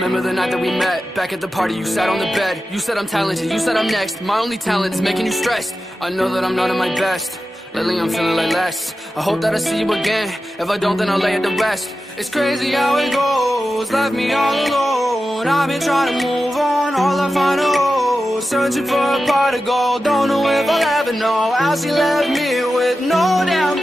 that we met. Back at the party, you sat on the bed. You said I'm talented, you said I'm next. My only talent is making you stressed. I know that I'm not at my best. Lately I'm feeling like less. I hope that I see you again. If I don't then I'll lay it to rest. It's crazy how it goes. Left me all alone. I've been trying to move on. All I find are holes Searching for a pot of gold. Don't know if I'll ever know How she left me with no damn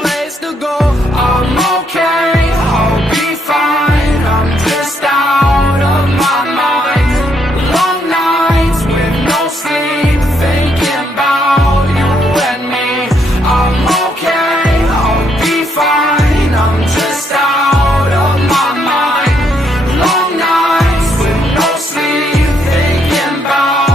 place to go. I'm okay,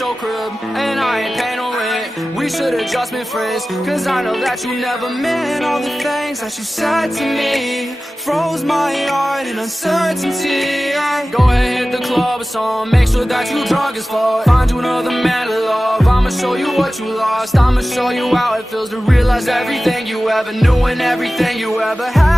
your crib And I ain't paying no rent. We should've just been friends Cause I know that you never meant All the things that you said to me. Froze my heart in uncertainty. Go ahead, hit the club or something Make sure that you drunk as fuck. Find you another man to love. I'ma show you what you lost. I'ma show you how it feels to realize everything you ever knew And everything you ever had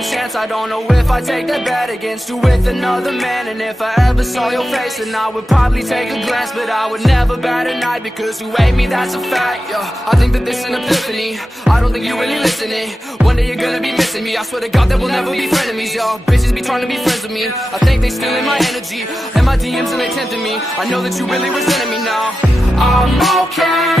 I don't know if I'd take that bet against you with another man. And if I ever saw your face Then I would probably take a glance. But I would never bat an eye Because you hate me, that's a fact yeah. I think that this is an epiphany. I don't think you really listening. One day you're gonna be missing me. I swear to God that we'll never be frenemies, y'all. Bitches be trying to be friends with me. I think they stealing my energy. And my DMs and they tempting me. I know that you really resenting me now. I'm okay,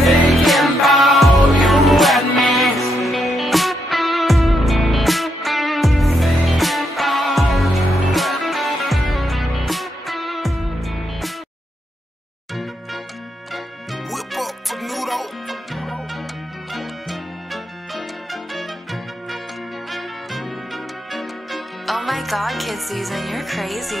Oh my god, kid season, you're crazy.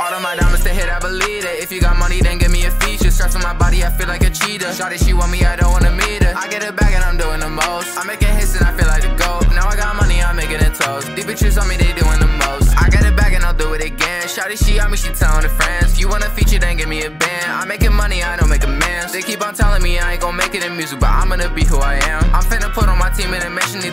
All of my diamonds to hit, I believe it. If you got money, then give me a feature. Stress on my body, I feel like a cheater. Shawty, she want me, I don't wanna meet her. I get it back and I'm doing the most. I'm making hits and I feel like the GOAT. Now I got money, I'm making it toast. These bitches on me, they doing the most. I get it back and I'll do it again. Shawty, she on me, she telling her friends. If you want a feature, then give me a band. I'm making money, I don't make a amends. They keep on telling me I ain't gon' make it in music, but I'm gonna be who I am. I'm finna put on my team and then mention these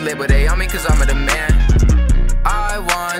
label, they on me cause I'm a demand.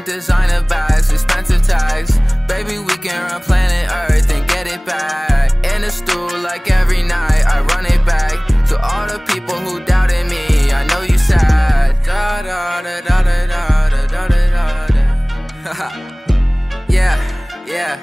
Want designer bags, expensive tags. Baby, we can run planet Earth and get it back. In the stool, like every night, I run it back. To all the people who doubted me, I know you sad. Da da da da da da da da da da. yeah, yeah.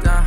Da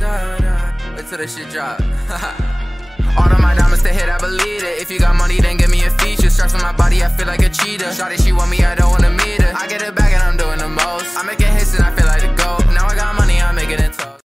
da da. Wait till the shit drop. All of my diamonds to hit, I believe it. If you got money, then give me a feature. Stress on my body, I feel like a cheater. Shawty, she want me, I don't wanna meet her. I get it back.